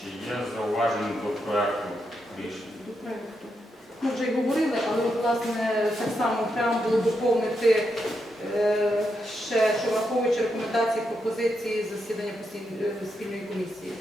Чи є зауваження до проекту рішення? До проекту. Ми вже й говорили, але власне так само прямо було доповнити е, ще, що враховуючи рекомендації пропозиції засідання постійної е, спільної комісії.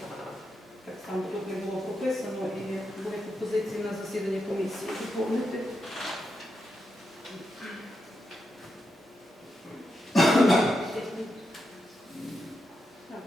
Так само тут не було прописано і були пропозиції на засідання комісії доповнити. Так,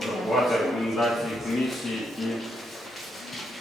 Врахувати рекомендації комісії і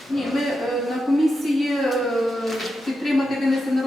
Ні, ми е, на комісії е, підтримати винести на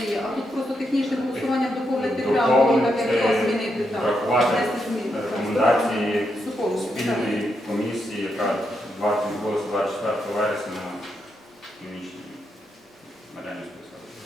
сесії, а тут просто технічне голосування доповнити прямо, так як його змінити. так. врахувати Внести зміни, так. рекомендації Суполову, спільної комісії, яка 20 24 вересня на північній Мар'янівській селищі.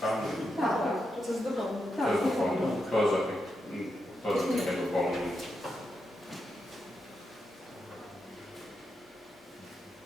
Правильно? Так, так. Це здорово. Так, доповнено. Хто за таке- хто за таке доповнення?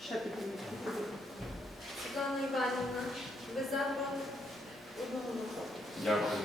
Ще підтримати. Світлана Іванівна, ви за проти? Дякую.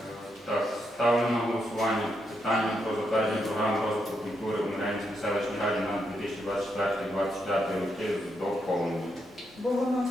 Е, Так, ставлю на голосування питання про затвердження програми розвитку культури у Мирянській селищній раді на 2024-2024 роки з доповненням. Богонос,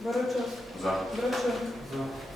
Борочок, За. Брачок,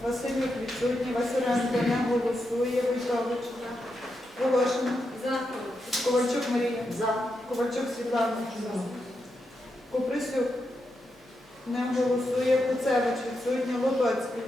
Василюк відсутній, Василенко не голосує, Войtovич, Волошин, За. Ковальчук Марія, За. Ковальчук Світлана, За. Куприсюк, не голосує, Куцевич відсутній, Лотоцький,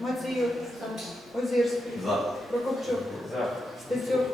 Маціюк, Озірський, Прокопчук, Стецюк,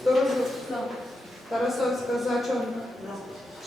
Сторожук, Тарасовська, Зачонка,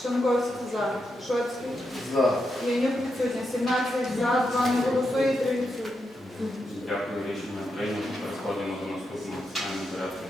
Шанковський, за, Шоцький, Янюк відсутня, 17 за, 2 не голосує, 3 відсутні. Дякую, рішення прийнято. Переходимо до наступного питання порядку.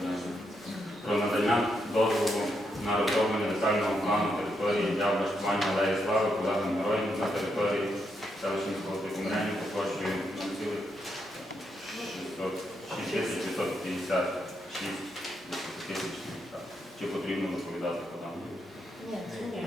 Про надання дозволу на розроблення детального плану території для облаштування алеї слави податним героям на території селищного типу Мирянівка площею 6656 тисяч. Чи потрібно доповідати по даному? Ні, ні.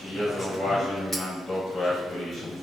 Чи є зауваження до проекту рішення?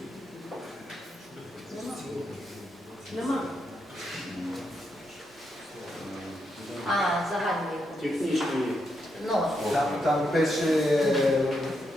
Нема. А, загальний. Технічний. Ну, Там, там пише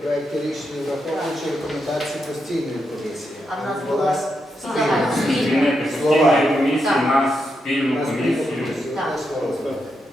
проєкт рішення враховуючи рекомендації постійної комісії. а в нас була спільна. Змінити постійної комісії Так. на спільну На спільну комісію. комісію. Так.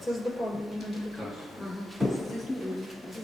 Це з доповненням. Так. Мгм.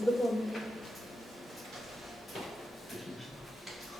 З доповненням.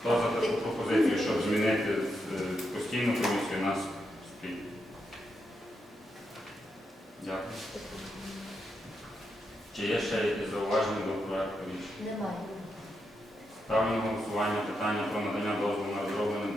Хто за таку пропозицію, щоб змінити е, постійну комісію на спільну? Дякую. Чи є ще якісь зауваження до проекту рішення? Немає. Ставлю на голосування питання про надання дозволу на розроблення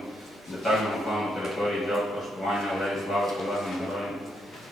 детального плану території для облаштування алеї слави полеглим героям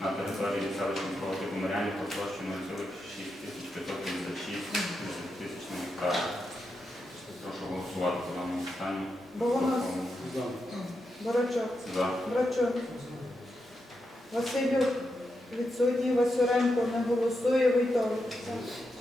на території селищного типу Мар'янівка площею 0,6556 тисячних гектарів. Прошу голосувати по даному питанню. Богонос, Борочок, За. Брачок, Василюк відсутній, Васюренко не голосує, Войтович,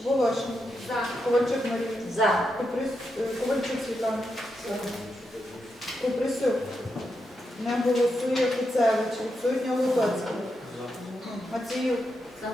Волошин, За. Ковальчук Марія, За. Куприс- е, Ковальчук Світлана, Куприсюк, не голосує, Куцевич, відсутня, Лутоцький, Маціюк, За.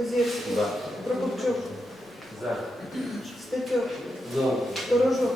Озірський, Прокопчук, Стецюк, Сторожук,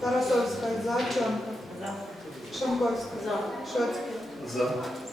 Тарасовська, За. Зачонка, Шамковська, Шоцький,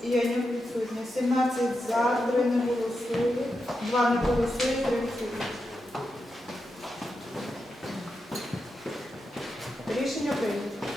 Янюк відсутня. 17 за, 3 не голосує, 2 не голосує, 3 відсутні. Рішення прийнято.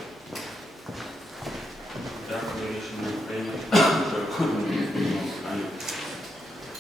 Дякую, рішення прийнято.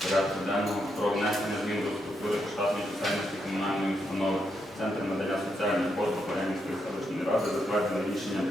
Порядку денного про внесення змін до структури та штатної чисельності комунальної установи Центр надання соціальних послуг Оренівської селищної ради, затверджене рішення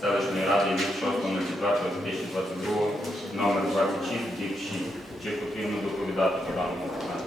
селищної ради від 6.04.2022 номер 26 дів 6. Чи потрібно доповідати по даному питанню?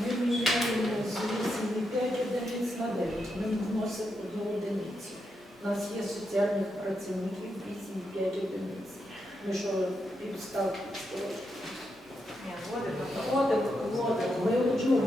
Ми міняємо з 8,5 одиниць на 9. Ми вносимо одну одиницю. У нас є соціальних працівників 8,5 одиниць. Ми що, підставки Ні, вводимо. Вводимо, вводимо. Ми вводимо,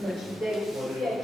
значить 9,5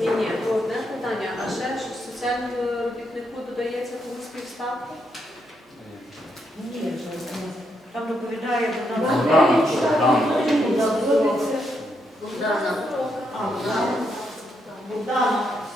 Ні, ні, то одне питання. А ще що соціальному робітнику додається комусь півставки? Ні, Там доповідає вона. Богдана, Богдана. Знаходиться Богдана.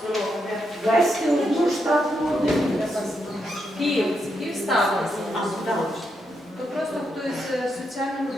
Сорока? Вести одну штатну одиницю. Пів, пів Богдана. То просто хтось е, соціальному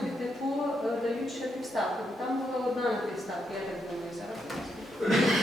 е, ще півставки. бо Там була одна півставка, я так думаю, зараз.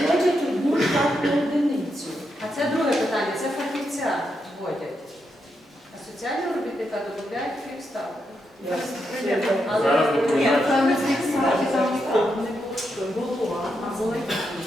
Вводять одну штатну одиницю. А це друге питання, це фахівця вводять. А соціального робітника додають півставки. Зараз ставки там не було. що голова, а були такі.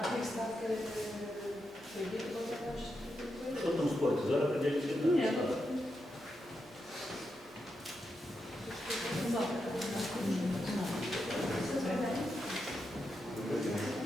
А півставки е, тоді було також. Що там спорт? Зараз прийдеться. Ні.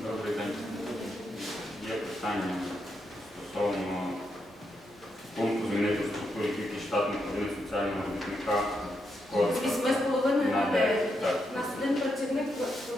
Добрий день. Є питання стосовно пункту змінити структуру кількість штатних одиниць соціального робітника. Код З вісьми з половиною на на 9. дев'ять. Так. У нас один працівник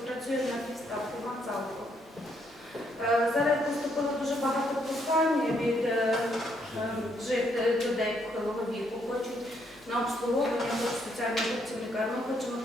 працює на півставку Мацалко. Е, Зараз поступило дуже багато прохань від е, е, жит- людей похилого віку. Хочуть на обслуговування хочуть соціального працівника. Ми хочемо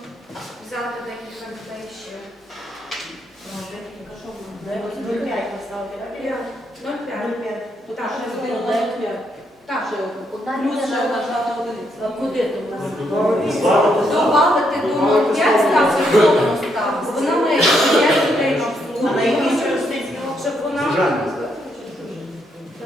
взяти декілька людей ще. Ну, декілька, що воно? Де? 0,5 поставити, так? 0,5. 0,5. Так, так. Одна Плюс ще людина. одиниця. Куди? Добавити до 0,5 ставки. Вона має 5 людей на А на якій обслуговування. частині? Щоб вона...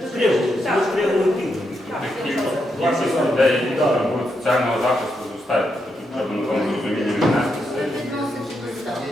Стрілку, Так. стрілку пів. Так, Кількість людей, які потребують соціального захисту, зростає. Тобто Тут треба на тому розумінні віднестися. Відносити до ставки.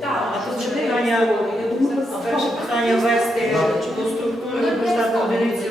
Так, А тут ще питання, а перше питання ввести до структури штатну одиницю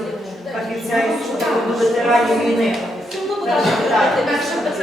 фахівця із до ветеранів війни. Перше питання.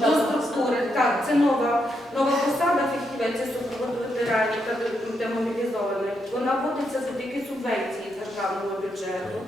До структури. так, це нова, нова посада фахівець супроводу ветеранів та демобілізованих. Вона вводиться завдяки субвенції державного бюджету.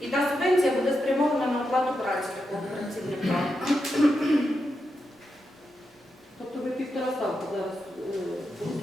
І та субвенція буде спрямована на оплату праці такого працівника. Тобто ви півтора ставки зараз.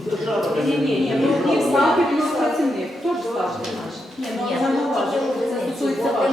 Держава. Ні, ні, ні, ну пів ставки плюс працівник. Хто ж ставки наш? Ні, ну Ні, це не важко. Це стосується вас.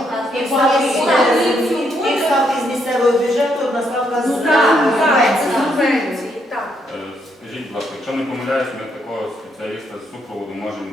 Ставки. з- місцевого бюджету, одна ставка з Ну так, так, субвенції. субвенції, так. Е, Скажіть, будь ласка, якщо не помиляюсь, ми такого спеціаліста з супроводу можемо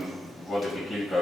вводити кілька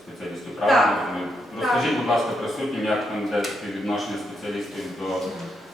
спеціалістів. Правильно? розумію? Розкажіть, будь ласка, присутнім, як там йде співвідношення спеціалістів до,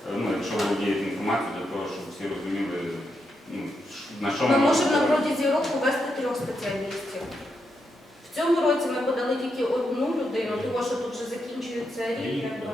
е, ну, якщо ви володієте інформацією, для того, щоб всі розуміли, ну, ш- на що Ми можемо на можемо протязі року ввести трьох спеціалістів. В цьому році ми подали тільки одну людину, тому що тут вже закінчується рік. якби.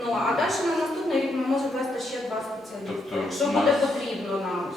Ну, а далі на наступний рік ми можемо ввести ще два спеціалісти. Тобто Якщо у буде нас- потрібно нам.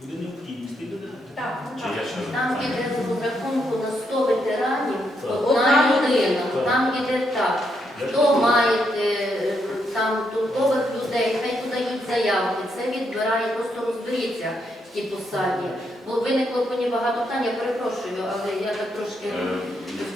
Буде необхідність і додати. Так, Чи є ще Там запитання? іде по рахунку на 100 ветеранів, Так. одна Одна людина. Так. Там іде так. Я ж Хто має е, там толкових людей, хай подають заявки. Це відбирає, просто розберіться в тій посаді. Бо виникло по ній багато питань, я перепрошую, але я так трошки Е,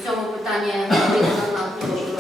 в цьому питанні не занадто.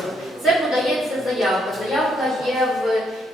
Заявка. Заявка є в,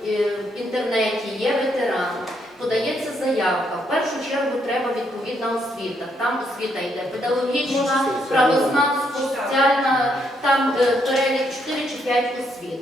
е, інтернеті, є ветеран. Подається заявка. В першу чергу треба відповідна освіта. Там освіта йде педагогічна, правознавство, соціальна, там е, перелік 4 чи 5 освіт.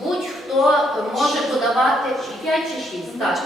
Будь-хто може подавати 5 чи 6, так.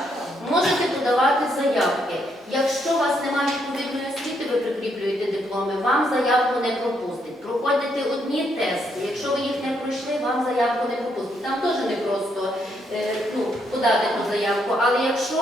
Можете подавати заявки. Якщо у вас немає відповідної ви прикріплюєте дипломи, вам заявку не пропустять. Проходите одні тести. Якщо ви їх не пройшли, вам заявку не пропустять. Там теж не просто е, ну, подати ту заявку. Але якщо,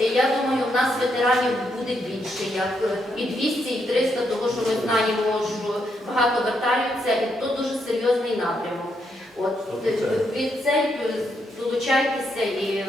е, я думаю, в нас ветеранів буде більше, як е, і 200, і 300, того що ми знаємо, що багато вертаються, і то дуже серйозний напрямок. От е, від цей е, долучайтеся і,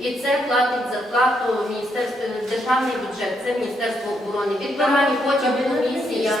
і це платить зарплату міністерство державний бюджет, це міністерство оборони. Відбираємо потім комісія,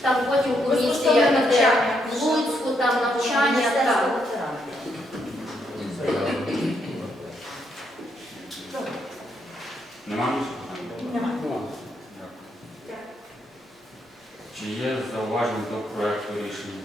там потім комісія Безкоштовне йде навчання. в Луцьку, там навчання. Міністерство Так. ветеранів. Нема більше питань? Нема. Дякую. Чи є зауваження до проекту рішення?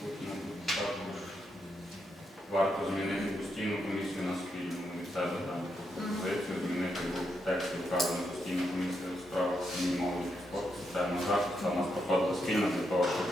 Тут, мабуть, також варто змінити постійну комісію на спільну від себе там пропозицію, змінити в тексті вказано постійну комісію у справах сім'ї молоді спорту, соціального захисту. У нас проходила спільно для того, щоб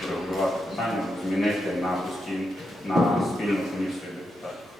врегулювати питання, змінити на постійну, на спільну комісію депутатів.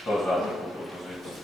Хто за таку пропозицію?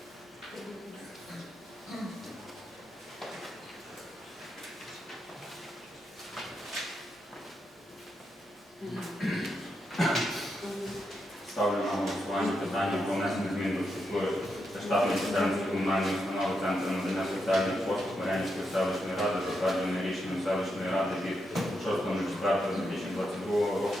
Ставлю на голосування питання про внесення змін до структури та штатної чисельності комунальної установи Центру надання соціальних послуг Мар'янської селищної ради, затвердженої рішенням селищної ради від 6.04.2022 року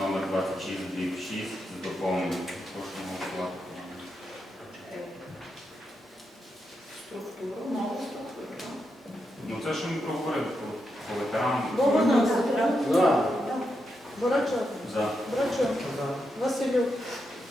номер 26 з доповненням. Прошу голосувати. Структуру, нову структуру. Ну це що ми проговорили по, ветеранам. Богонос, За. Борачок, За. Брачок, Василюк,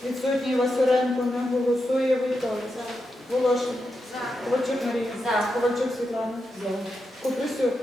відсутній Васюренко, не голосує, Войтовець, Волошин, Ковальчук Марія, Ковальчук Світлана, За. Куприсюк,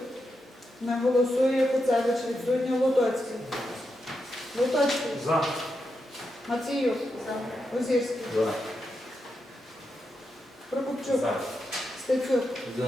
не голосує, Куцевич, відсутній Лотоцький, Лотоцький, За. Маціюк, Озірський, За. Прокопчук, За. Стецюк, За.